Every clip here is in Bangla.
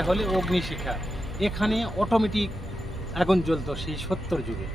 এটা হলে অগ্নিশিখা। এখানে অটোমেটিক আগুন জ্বলতো সেই সত্তর যুগে।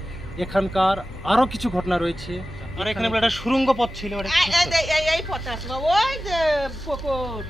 এখানকার আরও কিছু ঘটনা রয়েছে। আর এখানে বলে একটা সুরঙ্গ পথ ছিল এই- এই এই- এই পথ আসলো ওই যে পুকুর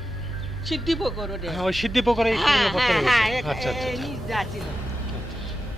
সিদ্ধি পুকুর ওটা। হ্যাঁ, ওই সিদ্ধি পুকুরে এই হ্যাঁ হ্যাঁ হ্যাঁ এ- আচ্ছা আচ্ছা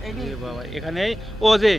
এই নিচ যাচ্ছিল এই নিচ এ বাবা এখানে ও যে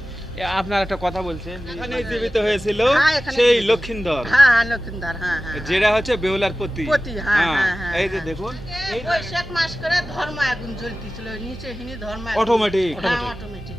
আপনার একটা কথা বলছেন এখানে জীবিত হয়েছিল হ্যাঁ, সেই লক্ষিন্দর। হ্যাঁ হ্যাঁ লক্ষিন্দার হ্যাঁ হ্যাঁ যেটা হচ্ছে বেহুলার পতি। পতি, হ্যাঁ, হ্যাঁ, হ্যাঁ, এই যে। দেখুন। এই বৈশাখ মাস করে ধর্ম আগুন জ্বলতেছিল নিচে হিনি ধর্ম অটোমেটিক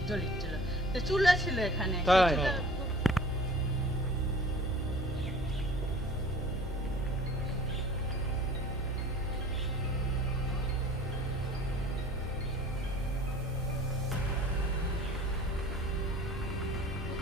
জ্বলছিল তো চুলা ছিল এখানে। তাই?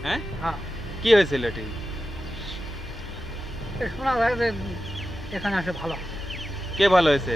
হ্যাঁ? হ্যাঁ। কি হয়েছিল এটি? শোনা যায় যে এখানে আসে ভালো। কে ভালো হয়েছে?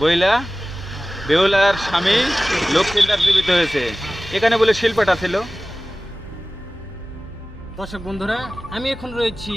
বইলা? বেউলার স্বামী লক্ষিন্দার জীবিত হয়েছে। এখানে বলে শিল্পটা ছিল। দর্শক বন্ধুরা আমি এখন রয়েছি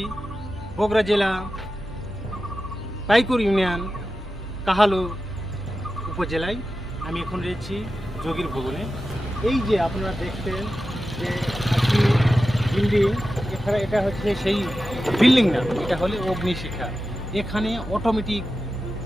বগুড়া জেলা পাইকুর ইউনিয়ন কাহালু উপজেলায়। আমি এখন রয়েছি যোগীর ভবনে। এই যে আপনারা দেখছেন যে একটি বিল্ডিং এছাড়া এটা হচ্ছে সেই বিল্ডিং না, এটা হলে অগ্নিশিখা। এখানে অটোমেটিক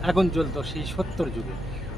আগুন জ্বলতো সেই সত্তর যুগে।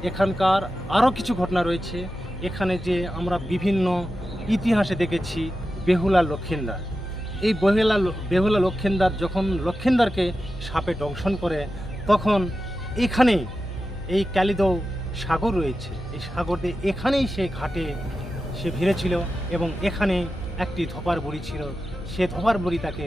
এখানকার আরও কিছু ঘটনা রয়েছে। এখানে যে আমরা বিভিন্ন ইতিহাসে দেখেছি বেহুলা লক্ষিন্দার এই বেহুলা বেহুলা লক্ষিন্দার যখন লক্ষিন্দারকে সাপে দংশন করে, তখন এখানে এই ক্যালিদ সাগর রয়েছে। এই সাগর দিয়ে এখানেই সে ঘাটে সে ভিড়েছিল এবং এখানে একটি ধোপার বড়ি ছিল। সে ধোপার বড়ি তাকে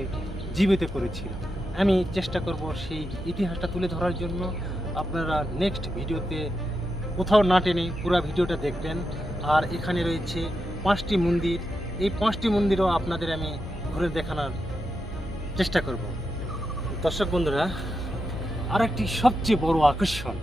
জীবিত করেছিল। আমি চেষ্টা করব সেই ইতিহাসটা তুলে ধরার জন্য। আপনারা নেক্সট ভিডিওতে কোথাও না টেনে পুরো ভিডিওটা দেখবেন। আর এখানে রয়েছে পাঁচটি মন্দির। এই পাঁচটি মন্দিরও আপনাদের আমি ঘুরে দেখানোর চেষ্টা করব। দর্শক বন্ধুরা, আরেকটি সবচেয়ে বড় আকর্ষণ,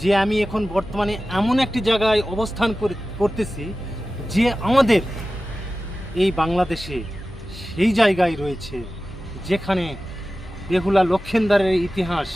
যে আমি এখন বর্তমানে এমন একটি জায়গায় অবস্থান করতেছি যে আমাদের এই বাংলাদেশে সেই জায়গায় রয়েছে, যেখানে বেহুলা লক্ষিন্দারের ইতিহাস,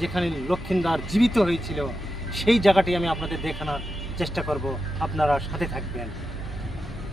যেখানে লক্ষিন্দার জীবিত হয়েছিল, সেই জায়গাটি আমি আপনাদের দেখানোর চেষ্টা করব। আপনারা সাথে থাকবেন।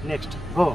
নেক্সট গো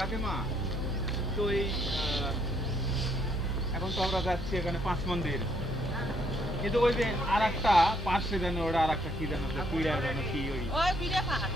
কাকিমা, তো এই এখন তো আমরা যাচ্ছি এখানে পাঁচ মন্দির। কিন্তু ওই যে আর একটা পাশে যেন ওটা আর একটা কি যেন পিড়া যেন কি ওই?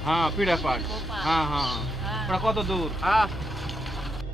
হ্যাঁ পিড়া পাট হ্যাঁ হ্যাঁ হ্যাঁ। ওটা কত দূর?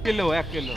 কিলো এক কিলো।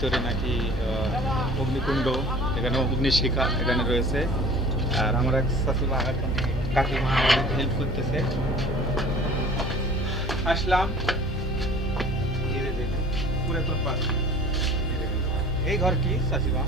ভিতরে নাকি অগ্নিকুণ্ড এখানে অগ্নিশিখা এখানে রয়েছে। আর আমার এক শাশুমা কাকিমা আমাদের হেল্প করতেছে। আসলাম। এই পুরাতন পার্ক। এই ঘর কি শাশুমা।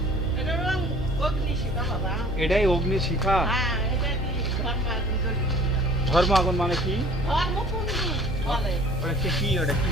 এটাই অগ্নিশিখা? হ্যাঁ, ধর্ম আগুন। ধর্ম মানে কি? ধর্মকুণ্ড। বলে। ওটা কি কি ওটা কি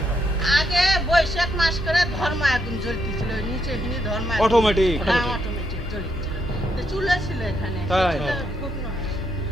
আগে বৈশাখ মাস করে ধর্ম আগুন জ্বলতেছিল নিচে হিনি ধর্ম অটোমেটিক অটোমেটিক জ্বলছিল তো চুলা ছিল এখানে তাই? সেটা শুকনো।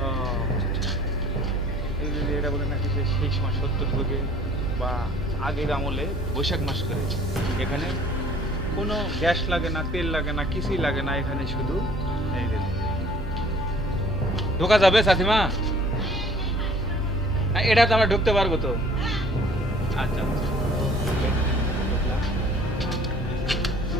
ও, এই যে এটা বলে নাকি যে সেই সময় সত্তর যুগে বা আগের আমলে বৈশাখ মাস করে এখানে কোনো গ্যাস লাগে না তেল লাগে না কিছুই লাগে না এখানে শুধু এই ঢোকা যাবে সাথিমা এটা তো আমরা ঢুকতে পারব তো আচ্ছা আচ্ছা?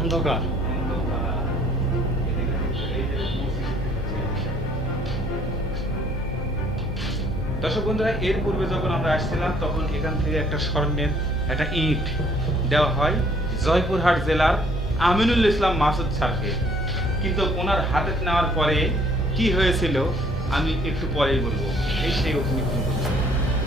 অন্ধকার। দর্শক বন্ধুরা এর পূর্বে যখন আমরা আসছিলাম তখন এখান থেকে একটা স্বর্ণের একটা ইট দেওয়া হয় জয়পুরহাট জেলার আমিনুল ইসলাম মাসুদ স্যারকে। কিন্তু ওনার হাতে নেওয়ার পরে কি হয়েছিল? আমি একটু পরেই বলব এই সেই অগ্নিকুণ্ড অগ্নি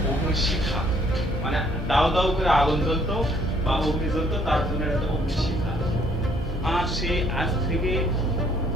অগ্নিশিখা মানে দাও দাও করে আগুন জ্বলতো বা অগ্নি জ্বলতো তার জন্য একটা অগ্নি অগ্নিশিখা আর সেই আজ থেকে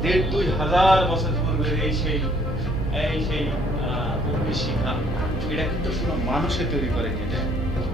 দেড় দুই হাজার বছর পূর্বে এই সেই এই সেই আহ, অগ্নিশিখা এটা কিন্তু শুধু মানুষে তৈরি করেনি এটা।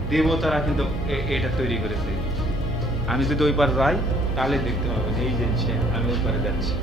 দেবতারা কিন্তু এটা তৈরি করেছে। আমি যদি ওই পার যাই তাহলে দেখতে পাবো এই যে আমি ওই পারে যাচ্ছি।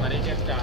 এই পারে যে একটা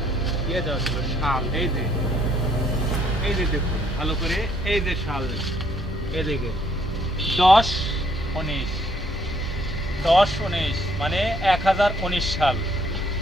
ইয়ে দেওয়া ছিল, শাল। এই যে এই যে দেখুন, ভালো করে এই যে শাল এদিকে, দশ উনিশ। দশ উনিশ মানে এক হাজার উনিশ সাল।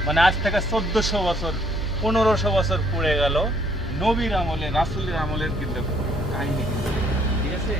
মানে আজ থেকে চোদ্দশো বছর, পনেরোশো বছর পড়ে গেল নবীর আমলে, রাসুলের আমলের কিন্তু কাহিনী। কিন্তু ঠিক আছে?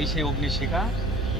এই সেই অগ্নিশিখা,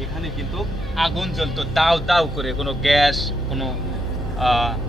এখানে কিন্তু আগুন জ্বলতো, দাও দাও করে, কোনো গ্যাস, কোনো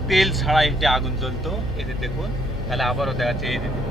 তেল ছাড়া এটা আগুন জ্বলতো এতে দেখুন তাহলে আবারও দেখা যাচ্ছে এই দেখুন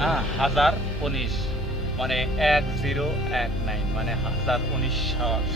হ্যাঁ হাজার উনিশ মানে এক জিরো এক নাইন মানে হাজার উনিশ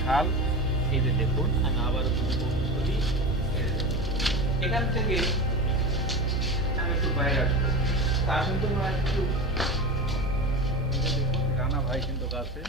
সাল যে দেখুন আমি আবারও। এখান থেকে আমি একটু বাইরে আসব তা আসুন দেখুন, রানা ভাই কিন্তু আছে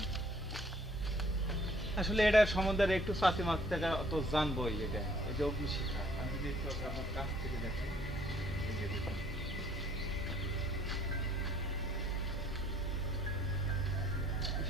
আসলে এটা সম্বন্ধে একটু চাষি মাছ থেকে অত জানবোই এটা। এই যে অগ্নিশিখা আমি যদি একটু আমার কাছ থেকে দেখি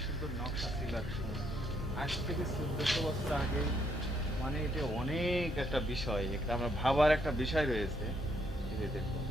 সুন্দর নকশা ছিল এক সময় আজ থেকে চোদ্দশো বছর আগে মানে এটা অনেক একটা বিষয় এটা আমরা ভাবার একটা বিষয় রয়েছে। যে দেখুন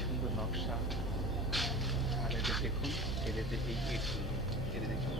সুন্দর নকশা। আর যে দেখুন ইটগুলো এই যে দেখুন।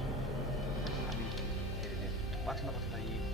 পাতলা পাতলা ইট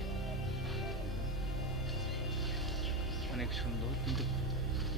অনেক সুন্দর। কিন্তু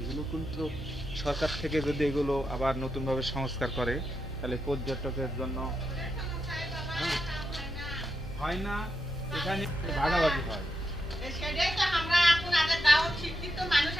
এগুলো কিন্তু সরকার থেকে যদি এগুলো আবার নতুনভাবে সংস্কার করে তাহলে পর্যটকের জন্য হ্যাঁ, না। এখানে ভাগাভাগি হয়। মানুষ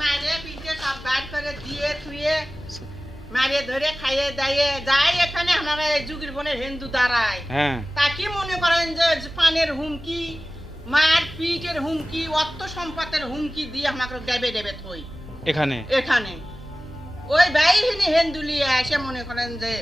মারে পিঠে সব করে দিয়ে থুয়ে মারে ধরে খাইয়ে দাইয়ে যাই এখানে আমরা যুগের বনের হিন্দু দাঁড়ায় হ্যাঁ। তা কি মনে করেন যে পানের হুমকি মার পিঠের হুমকি অর্থ সম্পদের হুমকি দিয়ে আমাকে দেবে দেবে থই? এখানে? এখানে। ওই বাইরিনী হেন্দুলিয়া এসে মনে করেন যে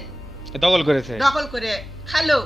দখল করেছে? দখল করে খালো।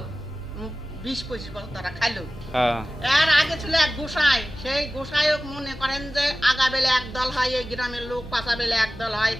বিশ পঁচিশ বছর তারা খালো। হ্যাঁ। এর আগে ছিল এক গোসাই। সেই গোসাইও মনে করেন যে আগা বেলে এক দল হয় এই গ্রামের লোক পাশা বেলে এক দল হয়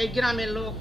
এই গ্রামের লোক।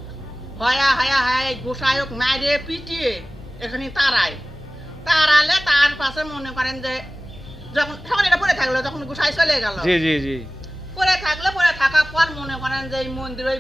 হয়া হয়া হয়া এই গোসাইক মারে পিটিয়ে এখানে তারায়। তারালে তার পাশে মনে করেন যে যখন তখন এটা পড়ে থাকল যখন গোসাই চলে গেল। জি জি জি। পরে থাকলে পরে থাকার পর মনে করেন যে এই মন্দির ওই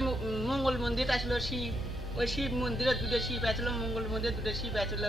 মঙ্গল মন্দির আসল শিব। ওই শিব মন্দিরে দুটো শিব আছিল মঙ্গল মন্দিরে দুটো শিব আছিল।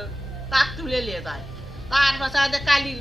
তাক তুলে নিয়ে যায়। তার পাশে আছে কালীর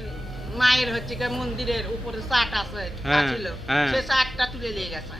মায়ের হচ্ছে মন্দিরের উপরে চাট আছে হ্যাঁ, হ্যাঁ। সে চাটটা তুলে নিয়ে গেছে।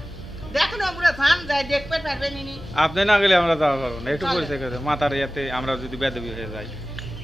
দেখুন ওগুলো ধান যায় দেখতে পারবেন ইনি আপনি না গেলে আমরা যাওয়া পারব না। একটু পরিচয় করে। মাতার ইয়াতে আমরা যদি বেদবি হয়ে যাই।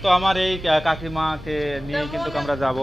তো আমার এই কাকিমাকে নিয়ে কিন্তু আমরা যাব।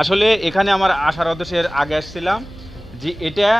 আসলে এখানে আমার আসার উদ্দেশ্যের আগে আসছিলাম যে এটা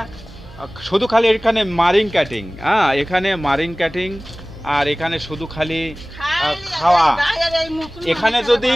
শুধু খালি এখানে মারিং কাটিং হ্যাঁ এখানে মারিং কাটিং আর এখানে শুধু খালি খাওয়া। এখানে যদি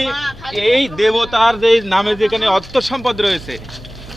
এই দেবতার যে নামে যেখানে অর্থ সম্পদ রয়েছে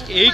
এই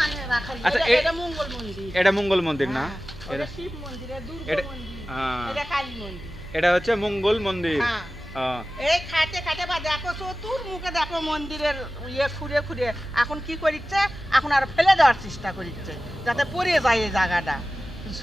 আচ্ছা, এটা- মঙ্গল মন্দির। এটা মঙ্গল মন্দির না? হ্যাঁ, এটা শিব মন্দির এটা দুর্গা মন্দির। হ্যাঁ। এটা কালী মন্দির। এটা হচ্ছে মঙ্গল মন্দির। হ্যাঁ। এই খাটে খাটে বা দেখো চতুর মুখে দেখো মন্দিরের ইয়ে খুঁড়ে খুঁড়ে। এখন কি করিচ্ছে? এখন আর ফেলে দেওয়ার চেষ্টা করিচ্ছে যাতে পড়ে যায় এই জায়গাটা।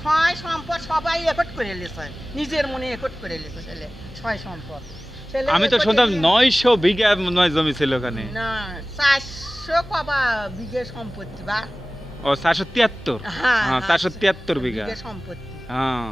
ছয় সম্পদ সবাই একট করে লেছে নিজের মনে একট করে লেছে ছেলে ছয় সম্পদ। আমি তো শুনতাম নয়শো বিঘা নয় জমি ছিল ওখানে। না চারশো কবা বিঘে সম্পত্তি বা? ও চারশো তিয়াত্তর। হ্যাঁ হ্যাঁ চারশো তিয়াত্তর বিঘা সম্পত্তি। হ্যাঁ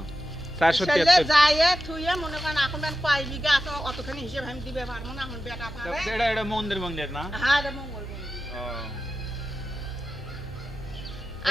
চারশো তিয়াত্তর। যায় থুয়ে মনে করেন এখন বেন কয় বিঘা আছে অতখানি হিসেব আমি দিবে পারব না এখন বেটা পারে এটা এটা মন্দির মন্দির না? হ্যাঁ এটা মঙ্গল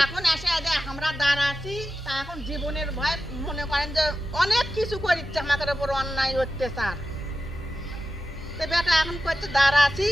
এখন এসে আমরা দাঁড়া আছি তা এখন জীবনের ভয় মনে করেন যে অনেক কিছু করিচ্ছে আমাদের উপর অন্যায় অত্যাচার। তো বেটা এখন করছে দাঁড়া আছি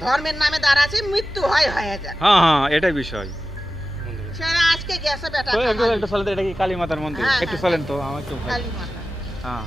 ধর্মের নামে দাঁড়া আছি মৃত্যু হয় হয়ে যায় হ্যাঁ হ্যাঁ এটাই বিষয়। সেটা আজকে গেছে বেটা একটু একটু চলেন এটা কি কালী মাতার মন্দির? হ্যাঁ, একটু হ্যাঁ। চলেন তো আমার একটু কালী মাতা। হ্যাঁ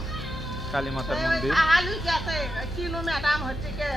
কালী মাতার মন্দির। আলু গেছে কিলো ম্যাডাম হচ্ছে কি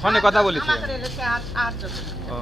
ফোনে কথা বলেছি। ও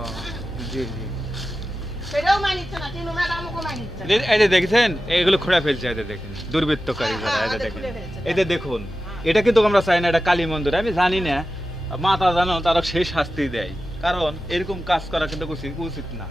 জি জি। দেখছেন এইগুলো খোঁড়া ফেলছে এদের দেখেন দুর্বৃত্তকারী হ্যাঁ, যারা হ্যাঁ, এদের দেখেন। এদের দেখুন এটা কিন্তু আমরা চাই না এটা কালী মন্দির আমি জানি না। মাতা জানো তারা সেই শাস্তি দেয়। কারণ এরকম কাজ করা কিন্তু উচিত না।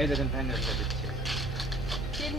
এই দেখেন দিচ্ছে।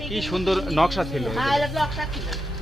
কি সুন্দর নকশা ছিল হ্যাঁ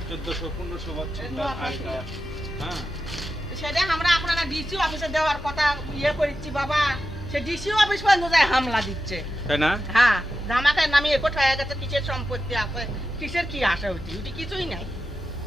চোদ্দশো পনেরোশো বছর। হ্যাঁ। সেটা আমরা আপনারা ডিসি অফিসে দেওয়ার কথা ইয়ে করেছি বাবা। সে ডিসি অফিস পর্যন্ত যায় হামলা দিচ্ছে। তাই না? হ্যাঁ নামিয়ে কোথায় গেছে কিসের সম্পত্তি আছে কিসের কি উঠি কিছুই নাই।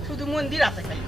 শুধু মন্দির আছে। খালি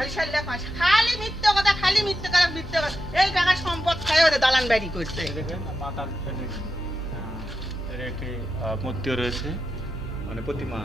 পাঁচ খালি মিথ্যে কথা, খালি মিথ্যে কথা মিথ্যে কথা। এই টাকার সম্পদ খায় ওদের দালান বাড়ি করছে একটি মূর্তিও রয়েছে মানে প্রতিমা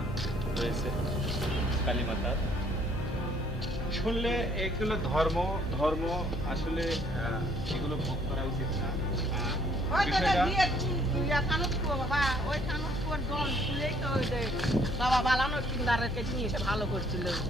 রয়েছে, কালী মাতার। শুনলে এগুলো ধর্ম ধর্ম আসলে এগুলো ভোগ করা উচিত না।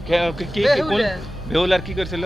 কে- কি- কি- কি-। বেহুলার। কি করছিল?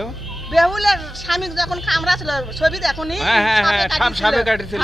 বেহুলের স্বামী যখন কামড়া ছিল ছবি দেখুনি হ্যাঁ, হ্যাঁ, সাপে হ্যাঁ, কাটিছিল।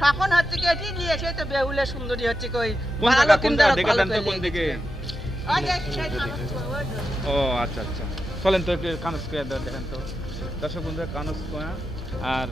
তখন হচ্ছে কেটে নিয়ে এসে তো বেহুলের সুন্দরী হচ্ছে কি কোন জায়গা কোন জায়গা? দেখে দেন তো কোন দিকে। ও আচ্ছা আচ্ছা। চলেন তো একটু কানস কোয়া দেখেন তো। দর্শক বন্ধুরা, কানস কোয়া আর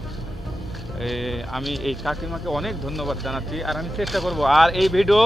আমি এই কাকিমাকে অনেক ধন্যবাদ জানাচ্ছি, আর আমি চেষ্টা করব, আর এই ভিডিও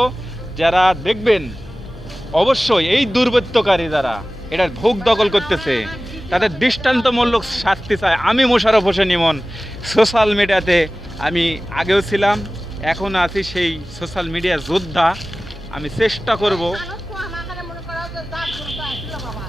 যারা দেখবেন, অবশ্যই এই দুর্বৃত্তকারী যারা এটা ভোগ দখল করতেছে, তাদের দৃষ্টান্তমূলক শাস্তি চায় আমি মোশারফ হোসেন ইমন, সোশ্যাল মিডিয়াতে আমি আগেও ছিলাম, এখন আছি সেই সোশ্যাল মিডিয়া যোদ্ধা। আমি চেষ্টা করব এই কানত কুয়ো আমার কাছে মনে করো যে জাত ধর্ম ছিল বাবা।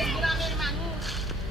এই গ্রামের মানুষ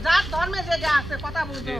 জাত ধর্মে আছে কথা বুঝো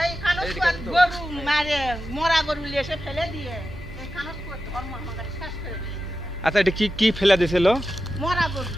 এই কানত এই কুয়ার গরু মারে মরা গরু এসে ফেলে দিয়ে এই কানত ধর্ম আমার শেষ করে দিয়েছে। আচ্ছা এটা কি কি ফেলা মরা গরু।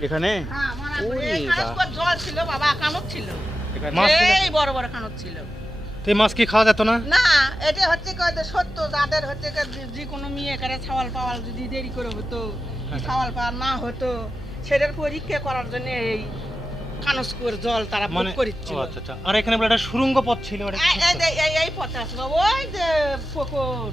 এখানে? হ্যাঁ মরা গরু। এই কানত জল ছিল বাবা ছিল? এই বড় বড় ছিল। এই মাছ কি খাওয়া যেত না? না এটা হচ্ছে সত্য যাদের হচ্ছে যে- কোনো মেয়ে করে ছাওয়াল পাওয়াল যদি দেরি করে হতো। ছাওয়াল পাওয়ার না হতো সেটার পরীক্ষা করার জন্য এই কানস্কুর জল তারা ভোগ করছে আচ্ছা আচ্ছা। আর এখানে বলে একটা সুরঙ্গ পথ ছিল এই- পথ আসলো ওই যে পুকুর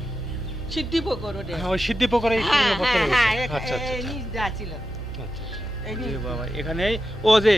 সিদ্ধি পুকুর ওটা। হ্যাঁ, ওই সিদ্ধি পুকুরে এই হ্যাঁ হ্যাঁ আচ্ছা আচ্ছা আচ্ছা। বাবা এখানেই। ও যে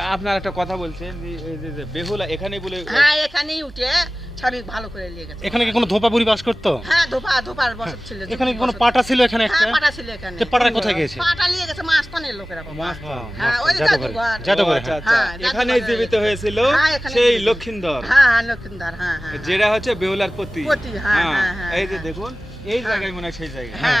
আপনার একটা কথা বলছেন যে এই যে- যে বেহুলা এখানে বলে হ্যাঁ এখানেই উঠে স্বামী ভালো করে নিয়ে গেছে। এখানে কি কোনো ধোপাপুরি বাস করতো? হ্যাঁ ধোপা ধোপার বসত ছিল এখানে কি কোনো পাটা ছিল এখানে একটা? হ্যাঁ পাটা ছিল এখানে। পাটা কোথায় গিয়েছে? পাটা নিয়ে গেছে মাস্তানের লোকেরা মাছ হ্যাঁ, হ্যাঁ, ওই জাদুঘর জাদুঘর। জাদুঘর ও, আচ্ছা হ্যাঁ। আচ্ছা হ্যাঁ, এখানেই জাদুঘরে জীবিত হয়েছিল হ্যাঁ, সেই। লক্ষিন্দর। হ্যাঁ হ্যাঁ লক্ষিন্দার হ্যাঁ হ্যাঁ যেটা হচ্ছে বেহুলার পতি। পতি, হ্যাঁ, হ্যাঁ, এই যে। দেখুন। এই হ্যাঁ। জায়গায় মনে সেই জায়গা হ্যাঁ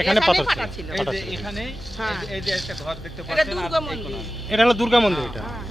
এখানে পাতা ছিল। এই যে এখানে হ্যাঁ। এই যে একটা ঘর দেখতে এটা পাচ্ছেন মন্দির এটা হলো দুর্গা মন্দির এটা হ্যাঁ,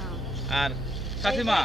হ্যাঁ। আর কাকিমা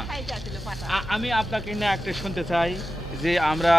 আমি আপনাকে না একটা শুনতে চাই যে আমরা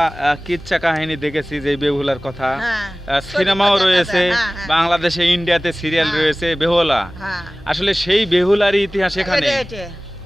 কিচ্ছা কাহিনী দেখেছি যে বেহুলার কথা হ্যাঁ। সিনেমাও রয়েছে হ্যাঁ, হ্যাঁ। বাংলাদেশে ইন্ডিয়াতে সিরিয়াল হ্যাঁ। রয়েছে বেহুলা হ্যাঁ। আসলে সেই বেহুলারই ইতিহাস এখানে।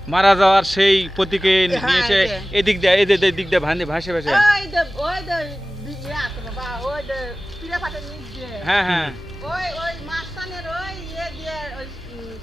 মারা যাওয়ার সেই প্রতীকে হ্যাঁ, নিয়ে এদিক দিয়ে এদিক দিয়ে- এদিক দিয়ে ভান্ডে ভাসে ভাসে হ্যাঁ হ্যাঁ। ওই ওই মাস্তানের ওই ইয়ে দিয়ে ওই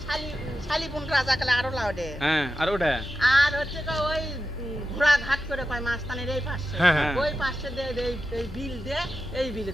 শালি শালিপুন রাজা কালে আরও লাউডে। হ্যাঁ আর ওটা? আর হচ্ছে ওই ঘোড়া ঘাট করে কয় মাস্তানের এই পাশে। হ্যাঁ, হ্যাঁ। ওই পাশে দিয়ে এই এই বিল দিয়ে এই বিলে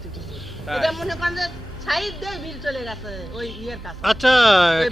এটা মনে করেন যে সাইড বিল চলে গেছে ওই ইয়ের কাছে। আচ্ছা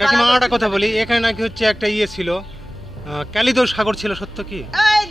কাকিমা একটা কথা বলি এখানে নাকি হচ্ছে একটা ইয়ে ছিল আহ, কালিদর সাগর ছিল সত্য কি? এই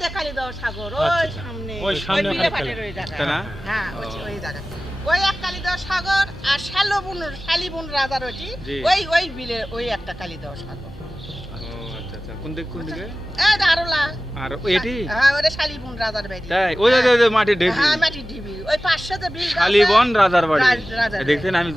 সাগর আচ্ছা, ওই আচ্ছা। সামনে। ওই সামনে ওই জায়গা না? হ্যাঁ ওই জায়গা ওই এক কালিদাস সাগর আর শালবুন শালিবুন রাজার ওটি ওই ওই বিলে ওই একটা কালিদাস সাগর। ও আচ্ছা আচ্ছা। কোন দিক কোন দিকে? এই দারুলা আর এটি হ্যাঁ ওটা শালিবুন রাজার বাড়ি। তাই? ওই যে- যে- যে মাটি ঢেকে হ্যাঁ মাটি ঢিবি। ওই পাশে যে বিল শালিবন রাজার বাড়ি। রাজ- রাজার বাড়ি। দেখছেন আমি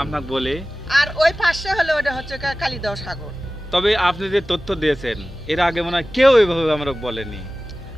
আপনাকে বলি। আর ওই পাশে হলো ওটা হচ্ছে কা- কালিদাস সাগর। তবে আপনি যে তথ্য দিয়েছেন এর আগে মনে হয় কেউ এইভাবে আমরা বলেনি।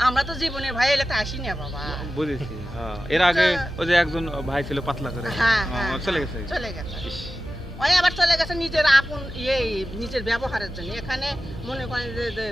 আমরা তো জীবনে ভাই এলাকা আসি না বাবা। বুঝেছি হ্যাঁ। এর আগে ওই যে একজন ভাই ছিল পাতলা করে। হ্যাঁ হ্যাঁ চলে গেছে। চলে গেছে। ওই আবার চলে গেছে নিজের আপন ইয়ে নিজের ব্যবহারের জন্য। এখানে মনে করেন যে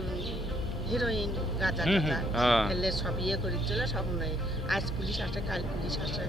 হিরোইন গাঁজা গাঁজা হ্যাঁ। ফেললে সব ইয়ে করেছিল সব নয় আজ পুলিশ আসে কাল পুলিশ আসে।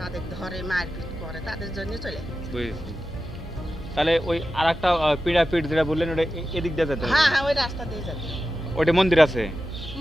তাদের ধরে মারপিট করে তাদের জন্য চলে গেছে। তাহলে ওই আর একটা পিড়াপিট যেটা বললেন ওটা এদিক দিয়ে যেতে হ্যাঁ হ্যাঁ ওই রাস্তা দিয়ে যাবে ওটা মন্দির আছে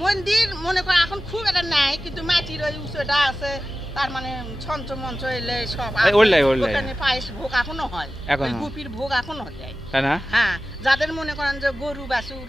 মন্দির মনে করে এখন খুব একটা নাই কিন্তু মাটির ওই উঁচুটা আছে তার মানে ছঞ্চ মঞ্চ এলে সব এই ওরলাই, ওরলাই। ওখানে পায়েস ভোগ এখনও হয় এখনও? গুপির ভোগ এখনও দেয় তাই না হ্যাঁ যাদের মনে করেন যে গরু বাছুর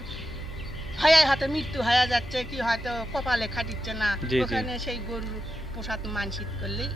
হয়ে হয়তো মৃত্যু হয়ে যাচ্ছে কি হয়তো কপালে খাটিচ্ছে না। ওখানে সেই গরুর প্রসাদ মানসিক করলেই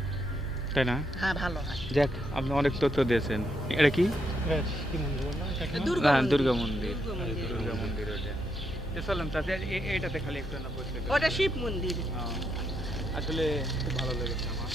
তাই না? হ্যাঁ ভালো হয়। যাক আপনি অনেক তথ্য দিয়েছেন। এটা কি? কি? দুর্গা মন্দির। দুর্গা মন্দির। দুর্গা মন্দির। ওটা। চললাম তাতে এ- এটাতে খালি একটু না বসলে ওটা শিব মন্দির। আসলে খুব ভালো লেগেছে আমার।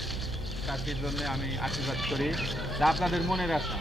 চাকরির জন্য আমি আশীর্বাদ করি। যা আপনাদের মনের আশা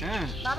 হ্যাঁ? চেষ্টা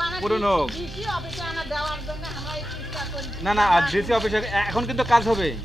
করি না না আর ডিসি অফিসে এখন কিন্তু কাজ হবে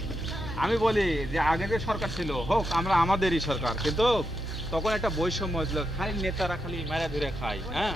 আমি বলি যে আগে যে সরকার ছিল হোক আমরা আমাদেরই সরকার কিন্তু তখন একটা বৈষম্য ছিল খালি নেতারা খালি মেরা ধরে খায় হ্যাঁ?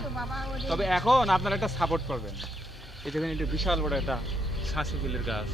তবে এখন আপনারা একটা সাপোর্ট করবেন। এই দেখেন এটা বিশাল বড় একটা শাঁসি বিলের গাছ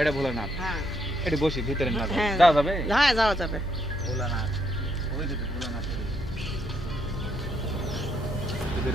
এটা ভোলানাথ। হ্যাঁ। এটা বসি ভিতরে না হ্যাঁ। যাওয়া যাবে? হ্যাঁ যাওয়া যাবে। ভোলানাথ। ওই যে ভোলানাথ।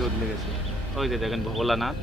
রোদ লেগেছে। ওই যে দেখেন ভোলানাথ।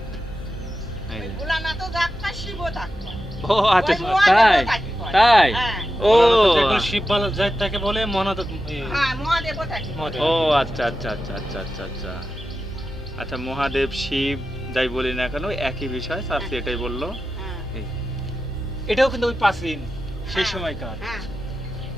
ভোলানাথও যাত্রা শিবও থাকতো ও আচ্ছা তাই তাই হ্যাঁ। ও। শিব বলা যায় তাকে বলে হ্যাঁ মহাদেব। ও আচ্ছা আচ্ছা আচ্ছা আচ্ছা আচ্ছা আচ্ছা। আচ্ছা মহাদেব শিব যাই বলি না কেন একই বিষয় সার্সি এটাই বলল। হ্যাঁ। এটাও কিন্তু ওই প্রাচীন সেই হ্যাঁ। সময়কার। হ্যাঁ।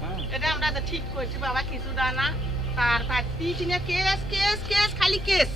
হ্যাঁ। এটা আমরা তো ঠিক করছি বাবা কিছু দানা তারপর পিছনে কেস কেস কেস খালি কেস।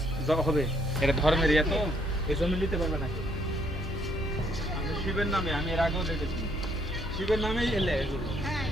হবে। এটা ধর্মের ইয়া তো। এই জন্য নিতে পারবে নাকি শিবের নামে আমি এর আগেও দেখেছি। শিবের নামেই এলে এগুলো। হ্যাঁ।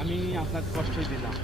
আমি আপনার কষ্টই দিলাম।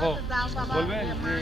ও, যে বলবেন যে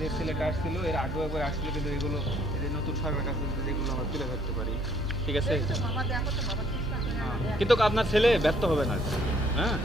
যে ছেলেটা আসছিল এর আগেও একবার আসছিল কিন্তু এগুলো যে নতুন সরকার কাছে এগুলো আমরা তুলে ধরতে পারি। ঠিক আছে? হ্যাঁ। কিন্তু আপনার ছেলে ব্যর্থ হবে না। হ্যাঁ?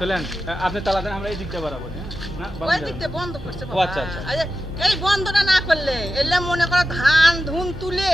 চলেন আপনি তালা দেন আমরা এই দিকটা বাড়াবো হ্যাঁ? ওই বন্ধ করছে আচ্ছা, আচ্ছা। এই বন্ধটা না করলে এলে মনে করো ধান ধুন তুলে।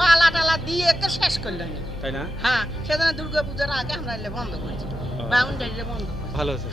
পালা টালা দিয়ে একে শেষ করলেন। তাই না? হ্যাঁ সেজন্য দুর্গা পূজার আগে আমরা এলে বন্ধ করছি। বাউন্ডারিটা বন্ধ করছি। ভালো আছে।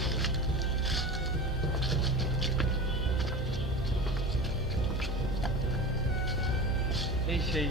এই সেই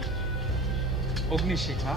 অগ্নিশিখা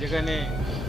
যেখানে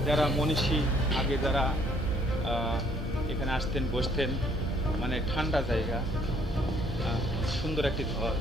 যারা মনীষী আগে যারা এখানে আসতেন, বসতেন। মানে ঠান্ডা জায়গা। সুন্দর একটি ঘর।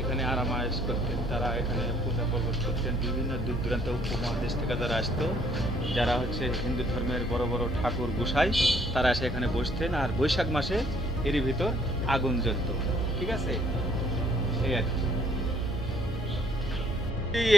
এখানে আরাম আরামায়েশ করতেন। তারা এখানে পূজা পর্বত করতেন। বিভিন্ন দূর দূরান্ত উপমহাদেশ থেকে যারা আসতো, যারা হচ্ছে হিন্দু ধর্মের বড় বড় ঠাকুর গোসাই, তারা এসে এখানে বসতেন। আর বৈশাখ মাসে এরই ভিতর আগুন জ্বলতো। ঠিক আছে? এই আর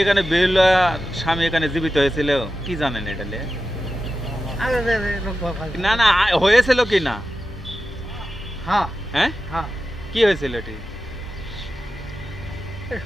এখানে বেহুলা স্বামী এখানে জীবিত হয়েছিল। কি জানেন এটা না না হয়েছিল কি না? হ্যাঁ। হ্যাঁ? হ্যাঁ। কি হয়েছিল এটি?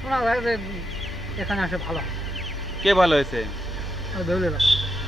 শোনা যায় যে এখানে আসে ভালো। কে ভালো হয়েছে।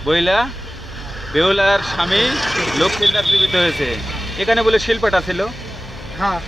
বইলা বেহুলার স্বামী লক্ষ্মীদার জীবিত হয়েছে। এখানে বলে শিল্পটা ছিল? হ্যাঁ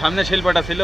সামনে। শিল্পটা ছিল?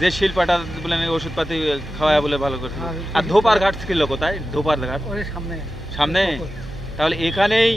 যে শিল্পটা বলে ওষুধপাতি খাওয়ায় বলে ভালো করছিল। আর ধোপার ঘাট ছিল কোথায়? ধোপার ঘাট। সামনে। সামনে? তাহলে এখানেই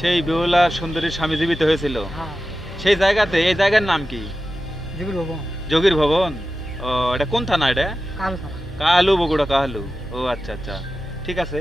সেই বেহুলা সুন্দরীর স্বামী জীবিত হয়েছিল। হ্যাঁ। সেই জায়গাতে এই জায়গার নাম কি? যোগীর ভবন। ও এটা কোন থানা এটা? কাহালু বগুড়া কাহালু ও আচ্ছা আচ্ছা। ঠিক আছে।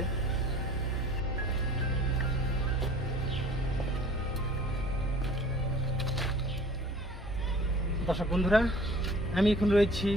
দর্শক বন্ধুরা আমি এখন রয়েছি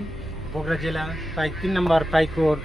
বগুড়া জেলা প্রায় তিন নম্বর পাইকোর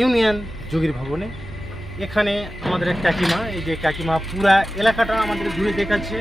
ইউনিয়ন যোগীর ভবনে। এখানে আমাদের এক কাকিমা, এই যে কাকিমা পুরা এলাকাটা আমাদের ঘুরে দেখাচ্ছে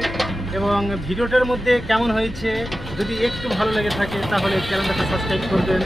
এবং ভিডিওটার মধ্যে কেমন হয়েছে, যদি একটু ভালো লেগে থাকে তাহলে চ্যানেলটাকে সাবস্ক্রাইব করবেন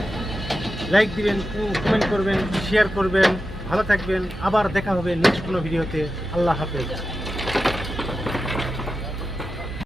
লাইক দিবেন কমেন্ট করবেন শেয়ার করবেন। ভালো থাকবেন, আবার দেখা হবে নেক্সট কোনো ভিডিওতে আল্লাহ হাফেজ।